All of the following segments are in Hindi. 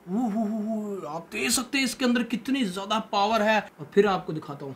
आप देख सकते हैं इसके अंदर कितनी ज़्यादा पावर है। और फिर आपको दिखाता हूँ।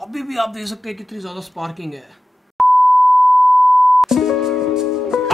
अभी भी आप देख सकते हैं कितनी ज़्यादा स्पार्किंग है।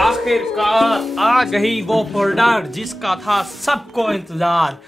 आखिरकार आ गई वो प्रोडक्ट जिसका था सबको इंतज़ार।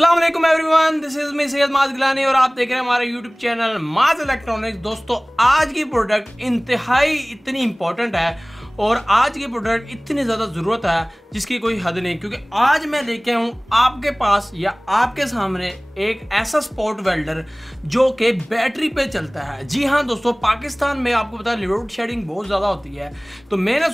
वालेकुम everyone this is me Syed Maaz Gilani और आप देख रहे हैं हमारे यूट्यूब चैनल माज इलेक्ट्रॉनिक्स दोस्तों, आज की प्रोडक्ट इंतहाई इतनी इंपॉर्टेंट है। और आज की प्रोडक्ट इतनी ज़्यादा ज़रूरत है, जिसकी कोई हद नहीं। क्योंकि आज मैं लेके आऊँ आपके पास या आपके सामने एक ऐसा स्पोर्ट वेल्डर जो कि बैटरी पे चलता है। जी हाँ दोस्तों, पाकिस्तान में आपको पता है लोड शेडिंग बहुत ज़्यादा होती है। तो मैंने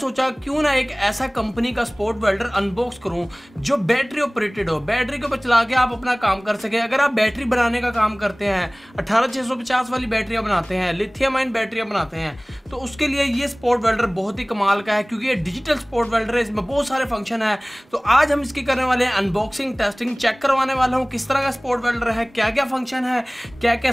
सोचा क्यों ना एक ऐसा कंपनी का स्पोर्ट वेल्डर अनबॉक्स करूँ जो बैटरी ऑपरेटेड हो। बैटरी के ऊपर चला के आप अपना काम कर सके। अगर आप बैटरी बनाने का काम करते हैं, अठारह वाली बैटरियाँ बनाते हैं लिथियम आइन बैटरियाँ बनाते हैं तो उसके लिए ये स्पोर्ट वेल्डर बहुत ही कमाल का है, क्योंकि ये डिजिटल स्पोर्ट वेल्डर है, इसमें बहुत सारे फ़ंक्शन है। तो आज हम इसकी करने वाले हैं अनबॉक्सिंग टेस्टिंग चेक करवाने वाला हूँ, किस तरह का स्पोर्ट वेल्डर है क्या क्या फ़ंक्शन है क्या क्या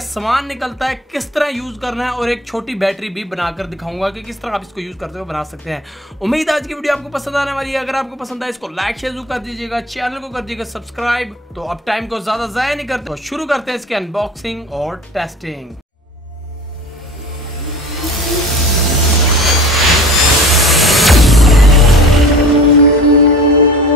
सामान निकलता है, किस तरह यूज़ करना है, और एक छोटी बैटरी भी बनाकर दिखाऊँगा कि किस तरह आप इसको यूज़ करते हुए बना सकते हैं। उम्मीद आज की वीडियो आपको पसंद आने वाली है। अगर आपको पसंद आए, इसको लाइक शेयर कर दीजिएगा। चैनल को कर दीजिएगा सब्सक्राइब तो अब टाइम को ज़्यादा जाया नहीं करते तो शुरू करते हैं इसके अनबॉक्सिंग और टेस्टिंग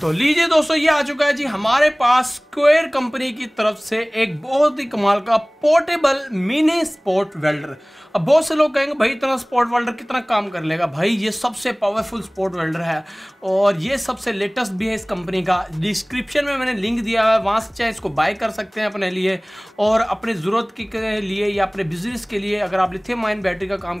तो लीजिए दोस्तों, ये आ चुका है जी हमारे पास स्क्वेयर कंपनी की तरफ़ से एक बहुत ही कमाल का पोर्टेबल मिनी स्पोर्ट वेल्डर अब बहुत से लोग कहेंगे, भाई, इतना स्पोर्ट वेल्डर कितना काम कर लेगा? भाई, ये सबसे पावरफुल स्पोर्ट वेल्डर है और ये सबसे लेटेस्ट भी है इस कंपनी का। डिस्क्रिप्शन में मैंने लिंक दिया है, वहाँ से चाहे इसको बाय कर सकते हैं अपने लिए और अपने ज़रूरत के लिए या अपने बिज़नेस के लिए अगर आप लिथियम आयन बैटरी का काम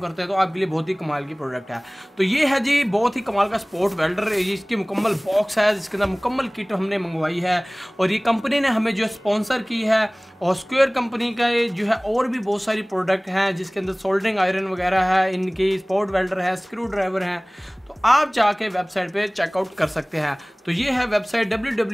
करते हैं तो आपके लिए बहुत ही कमाल की प्रोडक्ट है। तो ये है जी बहुत ही कमाल का स्पोर्ट वेल्डर इसकी मुकम्मल बॉक्स है जिसके अंदर मुकम्मल किट हमने मंगवाई है। और ये कंपनी ने हमें जो स्पॉन्सर की है और स्क्वेयर कंपनी का जो है और भी बहुत सारी प्रोडक्ट हैं, जिसके अंदर सोल्डरिंग आयरन वगैरह है, इनकी स्पोर्ट वेल्डर है स्क्रू ड्राइवर हैं। तो आप जाके वेबसाइट पे चेकआउट कर सकते हैं। तो ये है वेबसाइट डब्ल्यू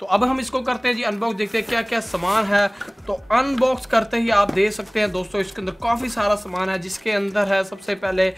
तो अब हम इसको करते हैं जी अनबॉक्स देखते हैं क्या क्या सामान है। तो अनबॉक्स करते ही आप देख सकते हैं दोस्तों, इसके अंदर काफ़ी सारा सामान है, जिसके अंदर है सबसे पहले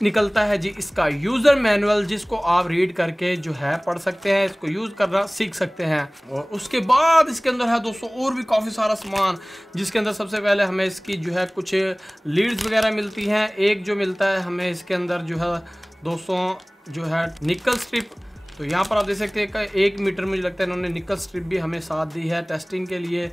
निकलता है जी, इसका यूज़र मैनुअल जिसको आप रीड करके जो है पढ़ सकते हैं, इसको यूज़ करना सीख सकते हैं। और उसके बाद इसके अंदर है दोस्तों, और भी काफ़ी सारा सामान, जिसके अंदर सबसे पहले हमें इसकी जो है कुछ लीड्स वगैरह मिलती हैं। एक जो मिलता है हमें इसके अंदर जो है दोस्तों, जो है निकल स्ट्रिप तो यहाँ पर आप देख सकते हैं एक मीटर मुझे लगता है इन्होंने निकल स्ट्रिप भी हमें साथ दी है टेस्टिंग के लिए।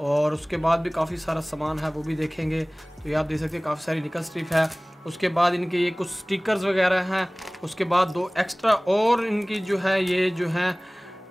और उसके बाद भी काफ़ी सारा सामान है, वो भी देखेंगे। तो ये आप देख सकते हैं काफ़ी सारी निकल स्ट्रिप है। उसके बाद इनके ये कुछ स्टिकर्स वगैरह हैं, उसके बाद दो एक्स्ट्रा और इनकी जो है, ये जो है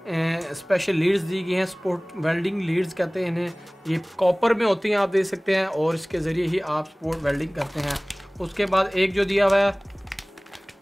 स्पेशल लीड्स दी गई हैं स्पोर्ट वेल्डिंग लीड्स कहते हैं इन्हें। ये कॉपर में होती हैं, आप देख सकते हैं, और इसके ज़रिए ही आप स्पोर्ट वेल्डिंग करते हैं। उसके बाद एक जो दिया हुआ है,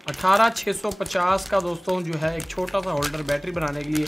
अठारह छः सौ पचास का दोस्तों जो है, एक छोटा सा होल्डर बैटरी बनाने के लिए।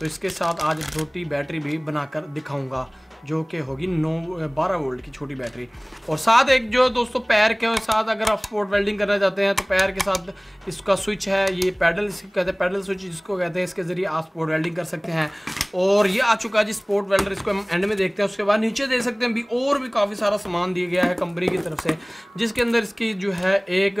तो इसके साथ आज छोटी बैटरी भी बनाकर दिखाऊँगा। जो कि होगी नौ, बारह वोल्ट की छोटी बैटरी। और साथ एक जो दोस्तों पैर के साथ अगर आप स्पोर्ट वेल्डिंग करना चाहते हैं तो पैर के साथ इसका स्विच है, ये पैडल कहते हैं पैडल स्विच जिसको कहते हैं, इसके ज़रिए आप स्पोर्ट वेल्डिंग कर सकते हैं। और ये आ चुका है जी स्पोर्ट वेल्डर इसको हम एंड में देखते हैं, उसके बाद नीचे देख सकते हैं भी और भी काफ़ी सारा सामान दिया गया है कंपनी की तरफ़ से, जिसके अंदर इसकी जो है एक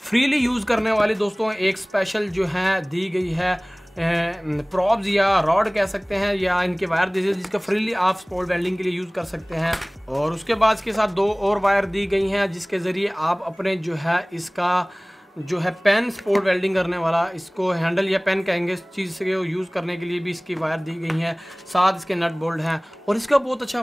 फ्रीली यूज़ करने वाली दोस्तों, एक स्पेशल जो है, दी गई है प्रॉब्स या रॉड कह सकते हैं, या इनके वायर दीजिए जिसका फ्रीली आप स्पोर्ट वेल्डिंग के लिए यूज़ कर सकते हैं। और उसके बाद इसके साथ दो और वायर दी गई हैं, जिसके ज़रिए आप अपने जो है इसका, जो है पेन स्पोर्ट वेल्डिंग करने वाला, इसको हैंडल या पेन कहेंगे, इस चीज़ से यूज़ करने के लिए भी इसकी वायर दी गई है। साथ इसके नट बोल्ट हैं। और इसका बहुत अच्छा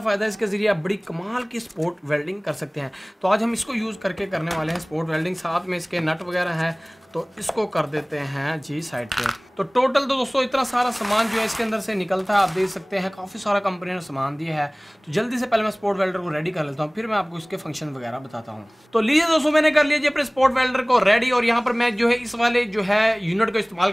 फ़ायदा है, इसके ज़रिए आप बड़ी कमाल की स्पोर्ट वेल्डिंग कर सकते हैं। तो आज हम इसको यूज़ करके करने वाले हैं स्पोर्ट वेल्डिंग साथ में इसके नट वगैरह हैं। तो इसको कर देते हैं जी साइड पे। तो टोटल तो दोस्तों इतना सारा सामान जो है इसके अंदर से निकलता है, आप देख सकते हैं, काफ़ी सारा कंपनी ने सामान दिया है। तो जल्दी से पहले मैं स्पोर्ट वेल्डर को रेडी कर लेता हूँ, फिर मैं आपको इसके फ़ंक्शन वगैरह बताता हूँ। तो लीजिए दोस्तों, मैंने कर लिया अपने स्पोर्ट वेल्डर को रेडी और यहाँ पर मैं जो है इस वाले जो है यूनिट को इस्तेमाल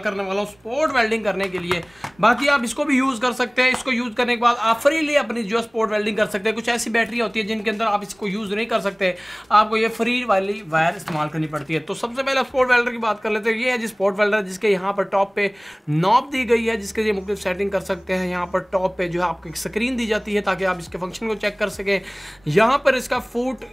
करने वाला हूँ स्पोर्ट वेल्डिंग करने के लिए। बाकी आप इसको भी यूज़ कर सकते हैं, इसको यूज़ करने के बाद आप फ्रीली अपनी जो है स्पोर्ट वेल्डिंग कर सकते हैं। कुछ ऐसी बैटरी होती है जिनके अंदर आप इसको यूज़ नहीं कर सकते, आपको ये फ्री वाली वायर इस्तेमाल करनी पड़ती है। तो सबसे पहले स्पोर्ट वेल्डर की बात कर लेते हैं। ये है जी स्पोर्ट वेल्डर जिसके यहाँ पर टॉप पे नॉब दी गई है, जिसके लिए मुख्तु सेटिंग कर सकते हैं। यहाँ पर टॉप पे जो है आपको एक स्क्रीन दी जाती है, ताकि आप इसके फ़ंक्शन को चेक कर सकें। यहाँ पर इसका फुट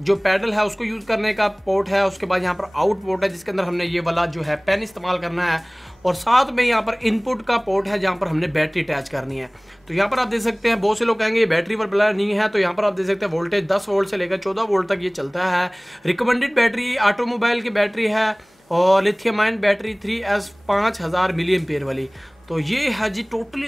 जो पैडल है, उसको यूज़ करने का पोर्ट है, उसके बाद यहाँ पर आउट पोर्ट है, जिसके अंदर हमने ये वाला जो है पेन इस्तेमाल करना है। और साथ में यहाँ पर इनपुट का पोर्ट है, जहाँ पर हमने बैटरी अटैच करनी है। तो यहाँ पर आप देख सकते हैं, बहुत से लोग कहेंगे, ये बैटरी पर प्लायर नहीं है। तो यहाँ पर आप देख सकते हैं वोल्टेज 10 वोल्ट से लेकर 14 वोल्ट तक ये चलता है। रिकमेंडेड बैटरी ऑटोमोबाइल की बैटरी है। और lithium ion battery three S पाँच हज़ार मिली एम्पेयर वाली। तो ये है जी टोटली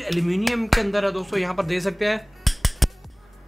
एल्यूमिनियम के अंदर है दोस्तों, यहाँ पर दे सकते हैं।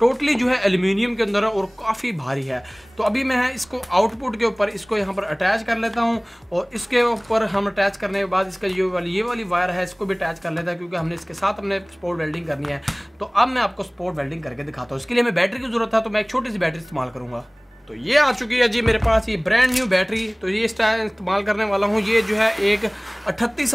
टोटली जो है एल्यूमिनियम के अंदर है और काफ़ी भारी है। तो अभी मैं इसको आउटपुट के ऊपर इसको यहाँ पर अटैच कर लेता हूँ और इसके ऊपर हम अटैच करने के बाद इसका ये वाली ये वाली वायर है, इसको भी अटैच कर लेता है क्योंकि हमने इसके साथ हमने स्पोर्ट वेल्डिंग करनी है। तो अब मैं आपको स्पोर्ट वेल्डिंग करके दिखाता हूँ। इसके लिए हमें बैटरी की ज़रूरत है तो मैं एक छोटी सी बैटरी इस्तेमाल करूँगा। तो ये आ चुकी है जी मेरे पास ये ब्रांड न्यू बैटरी तो ये इस्तेमाल करने वाला हूँ। ये जो है एक अट्ठतीस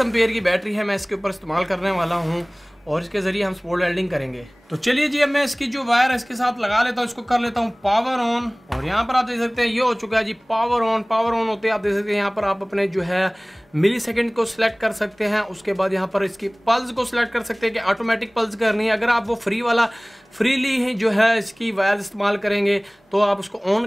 एम्पेयर की बैटरी है। मैं इसके ऊपर इस्तेमाल करने वाला हूँ और इसके ज़रिए हम स्पोर्ट वेल्डिंग करेंगे। तो चलिए जी, अब मैं इसकी जो वायर है, इसके साथ लगा लेता हूँ, इसको कर लेता हूँ पावर ऑन और यहाँ पर आप देख सकते हैं, ये हो चुका है जी पावर ऑन पावर ऑन होते हैं। आप देख सकते हैं, यहाँ पर आप अपने जो है मिली सेकेंड को सिलेक्ट कर सकते हैं। उसके बाद यहाँ पर इसकी पल्स को सिलेक्ट कर सकते हैं कि ऑटोमेटिक पल्स करनी है। अगर आप वो फ्री वाला फ्रीली ही जो है इसकी वायर इस्तेमाल करेंगे तो आप उसको ऑन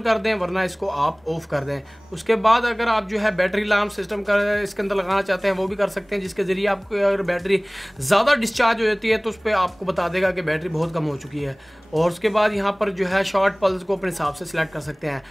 कर दें, वरना इसको आप ऑफ़ कर दें। उसके बाद अगर आप जो है बैटरी लाम सिस्टम कर, इसके अंदर लगाना चाहते हैं, वो भी कर सकते हैं, जिसके ज़रिए आपको अगर बैटरी ज़्यादा डिस्चार्ज हो जाती है तो उस पर आपको बता देगा कि बैटरी बहुत कम हो चुकी है। और उसके बाद यहाँ पर जो है शॉर्ट पल्स को अपने हिसाब से सिलेक्ट कर सकते हैं।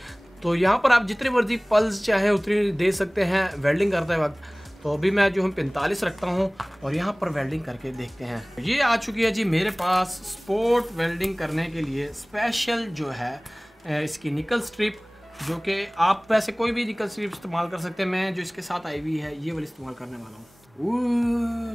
तो यहाँ पर आप जितनी मर्ज़ी पल्स चाहे उतनी दे सकते हैं वेल्डिंग करते वक्त। तो अभी मैं जो हूँ पैंतालीस रखता हूँ और यहाँ पर वेल्डिंग करके देखते हैं। ये आ चुकी है जी मेरे पास स्पोर्ट वेल्डिंग करने के लिए स्पेशल जो है इसकी निकल स्ट्रिप जो कि आप वैसे कोई भी निकल स्ट्रिप इस्तेमाल कर सकते हैं। मैं जो इसके साथ आई हुई है, ये वाली इस्तेमाल करने वाला हूँ।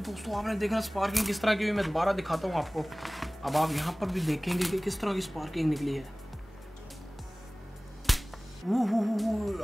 दोस्तों आपने देखा स्पार्किंग किस तरह की हुई, मैं दोबारा दिखाता हूँ आपको। अब आप यहाँ पर भी देखेंगे कि किस तरह की स्पार्किंग निकली है।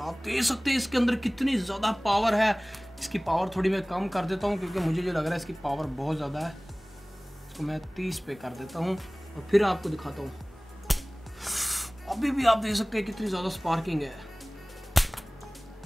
आप देख सकते हैं इसके अंदर कितनी ज़्यादा पावर है। इसकी पावर थोड़ी मैं कम कर देता हूँ क्योंकि मुझे जो लग रहा है इसकी पावर बहुत ज़्यादा है। इसको मैं तीस पे कर देता हूँ और फिर आपको दिखाता हूँ। अभी भी आप देख सकते हैं कितनी ज़्यादा स्पार्किंग है।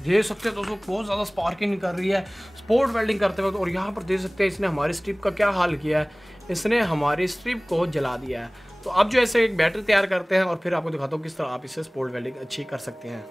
देख सकते दोस्तों, बहुत ज़्यादा स्पार्किंग कर रही है। स्पोर्ट वेल्डिंग करते वक्त और यहाँ पर देख सकते हैं इसने हमारी स्ट्रिप का क्या हाल किया है। इसने हमारी स्ट्रिप को जला दिया है। तो अब जो ऐसे एक बैटरी तैयार करते हैं और फिर आपको दिखाता हूँ किस तरह आप इसे स्पोर्ट वेल्डिंग अच्छी कर सकते हैं।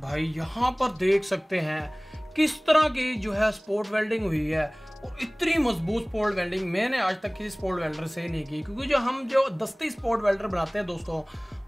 भाई, यहाँ पर देख सकते हैं किस तरह की जो है स्पोर्ट वेल्डिंग हुई है। और इतनी मज़बूत स्पोर्ट वेल्डिंग मैंने आज तक किसी स्पोर्ट वेल्डर से नहीं की, क्योंकि जो हम जो दस्ती स्पोर्ट वेल्डर बनाते हैं दोस्तों,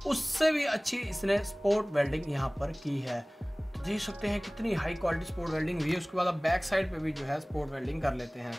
उससे भी अच्छी इसने स्पोर्ट वेल्डिंग यहाँ पर की है। तो देख सकते हैं कितनी हाई क्वालिटी स्पोर्ट वेल्डिंग हुई है, उसके बाद आप बैक साइड पर भी जो है स्पोर्ट वेल्डिंग कर लेते हैं।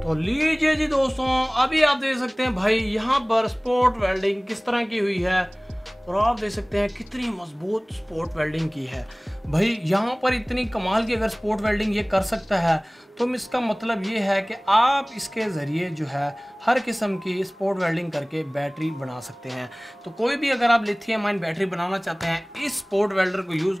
तो लीजिए जी दोस्तों, अभी आप देख सकते हैं भाई, यहाँ पर स्पोर्ट वेल्डिंग किस तरह की हुई है? और आप देख सकते हैं कितनी मज़बूत स्पोर्ट वेल्डिंग की है। भाई, यहाँ पर इतनी कमाल की अगर स्पोर्ट वेल्डिंग ये कर सकता है तो इसका मतलब ये है कि आप इसके ज़रिए जो है हर किस्म की स्पोर्ट वेल्डिंग करके बैटरी बना सकते हैं। तो कोई भी अगर आप लिथियम आइन बैटरी बनाना चाहते हैं, इस स्पोर्ट वेल्डर को यूज़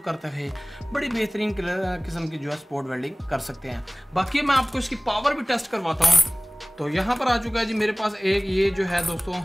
करते हुए बड़ी बेहतरीन किस्म की जो है स्पोर्ट वेल्डिंग कर सकते हैं। बाकी मैं आपको इसकी पावर भी टेस्ट करवाता हूँ। तो यहाँ पर आ चुका है जी मेरे पास एक ये जो है दोस्तों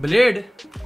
ब्लेड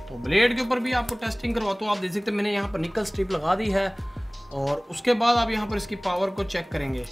तो ब्लेड के ऊपर भी आपको टेस्टिंग करवाता हूँ आप देख सकते हैं, मैंने यहाँ पर निकल स्ट्रिप लगा दी है और उसके बाद आप यहाँ पर इसकी पावर को चेक करेंगे।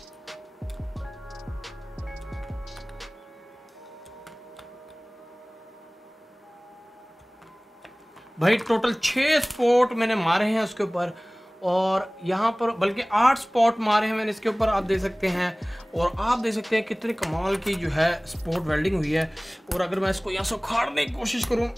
भाई टोटल छः स्पोर्ट मैंने मारे हैं उसके ऊपर। और यहाँ पर, बल्कि आठ स्पॉट मारे हैं मैंने, इसके ऊपर आप देख सकते हैं। और आप देख सकते हैं कितने कमाल की जो है स्पॉट वेल्डिंग हुई है। और अगर मैं इसको यहाँ से उखाड़ने की कोशिश करूँ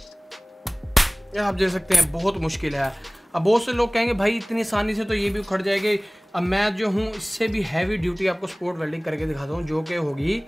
आप देख सकते हैं, बहुत मुश्किल है। अब बहुत से लोग कहेंगे, भाई, इतनी आसानी से तो ये भी उखड़ जाएगी। अब मैं जो हूँ, इससे भी हैवी ड्यूटी आपको स्पोर्ट वेल्डिंग करके दिखाता हूँ, जो कि होगी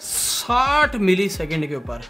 साठ मिली सेकेंड के ऊपर।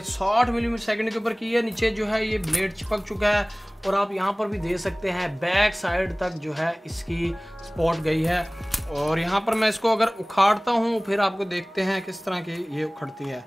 भाई 60 मिलीमीटर सेकंड के ऊपर की है, नीचे जो है ये ब्लेड चिपक चुका है और आप यहाँ पर भी दे सकते हैं बैक साइड तक जो है इसकी स्पॉट गई है। और यहाँ पर मैं इसको अगर उखाड़ता हूँ, फिर आपको देखते हैं किस तरह की ये उखड़ती है।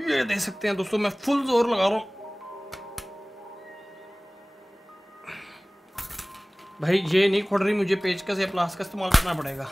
ये देख सकते हैं दोस्तों, मैं फुल ज़ोर लगा रहा हूँ। भाई, ये नहीं खुड़ रही, मुझे पेचकस या प्लास का इस्तेमाल करना पड़ेगा।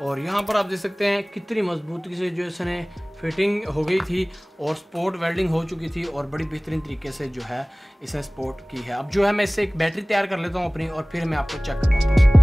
और यहाँ पर आप देख सकते हैं कितनी मजबूती से जो इसने फिटिंग हो गई थी और स्पोर्ट वेल्डिंग हो चुकी थी और बड़ी बेहतरीन तरीके से जो है इसने स्पोर्ट की है। अब जो है मैं इससे एक बैटरी तैयार कर लेता हूँ अपनी और फिर मैं आपको चेक करवाता हूँ।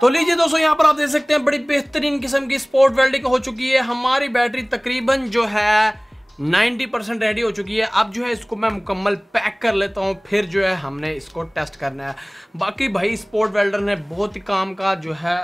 तो लीजिए दोस्तों, यहाँ पर आप देख सकते हैं, बड़ी बेहतरीन किस्म की स्पोर्ट वेल्डिंग हो चुकी है। हमारी बैटरी तकरीबन जो है 90 परसेंट रेडी हो चुकी है। अब जो है, इसको मैं मुकम्मल पैक कर लेता हूँ, फिर जो है, हमने इसको टेस्ट करना है। बाकी भाई स्पोर्ट वेल्डर ने बहुत ही काम का जो है,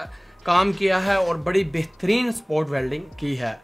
काम किया है और बड़ी बेहतरीन स्पोर्ट वेल्डिंग की है।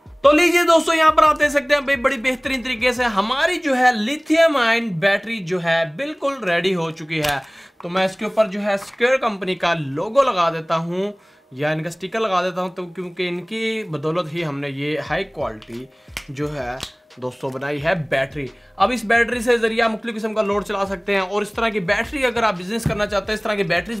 तो लीजिए दोस्तों, यहाँ पर आप देख सकते हैं, भाई, बड़ी बेहतरीन तरीके से हमारी जो है लिथियम आयन बैटरी जो है, बिल्कुल रेडी हो चुकी है। तो मैं इसके ऊपर जो है स्क्वेयर कंपनी का लोगो लगा देता हूँ, या इनका स्टिकर लगा देता हूँ तो क्योंकि इनकी बदौलत ही हमने ये हाई क्वालिटी जो है दोस्तों, बनाई है बैटरी। अब इस बैटरी से ज़रिए मुख्य किस्म का लोड चला सकते हैं और इस तरह की बैटरी अगर आप बिज़नेस करना चाहते हैं, इस तरह की बैटरीज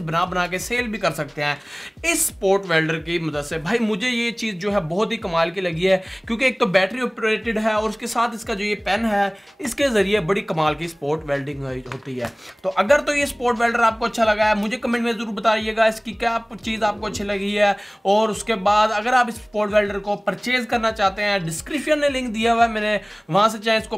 बना बना के सेल भी कर सकते हैं। इस स्पोर्ट वेल्डर की मदद से। भाई, मुझे ये चीज़ जो है बहुत ही कमाल की लगी है, क्योंकि एक तो बैटरी ऑपरेटेड है और उसके साथ इसका जो ये पेन है, इसके ज़रिए बड़ी कमाल की स्पोर्ट वेल्डिंग होती है। तो अगर तो ये स्पोर्ट वेल्डर आपको अच्छा लगा है, मुझे कमेंट में ज़रूर बताइएगा इसकी क्या चीज़ आपको अच्छी लगी है। और उसके बाद अगर आप इस स्पोर्ट वेल्डर को परचेज करना चाहते हैं डिस्क्रिप्शन में लिंक दिया हुआ है मैंने वहाँ से चाहे इसको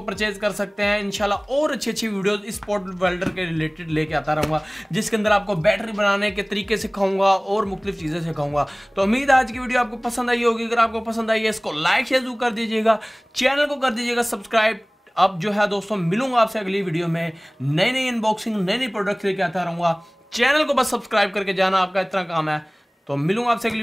परचेज कर सकते हैं। इंशाल्लाह और अच्छी अच्छी वीडियो इस पोर्ट वेल्डर के रिलेटेड लेके आता रहूँगा, जिसके अंदर आपको बैटरी बनाने के तरीके सिखाऊँगा और मुख्तलिफ़ चीज़ें सिखाऊँगा। तो उम्मीद आज की वीडियो आपको पसंद आई होगी। अगर आपको पसंद आई है, इसको लाइक शेयर ज़रूर कर दीजिएगा। चैनल को कर दीजिएगा सब्सक्राइब अब जो है दोस्तों, मिलूँगा आपसे अगली वीडियो में। नई नई अनबॉक्सिंग नई नई प्रोडक्ट लेके आता रहूँगा। चैनल को बस सब्सक्राइब करके जाना, आपका इतना काम है। तो मिलूँगा आपसे अगली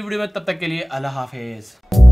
वीडियो में। तब तक के लिए अल्लाह हाफिज़।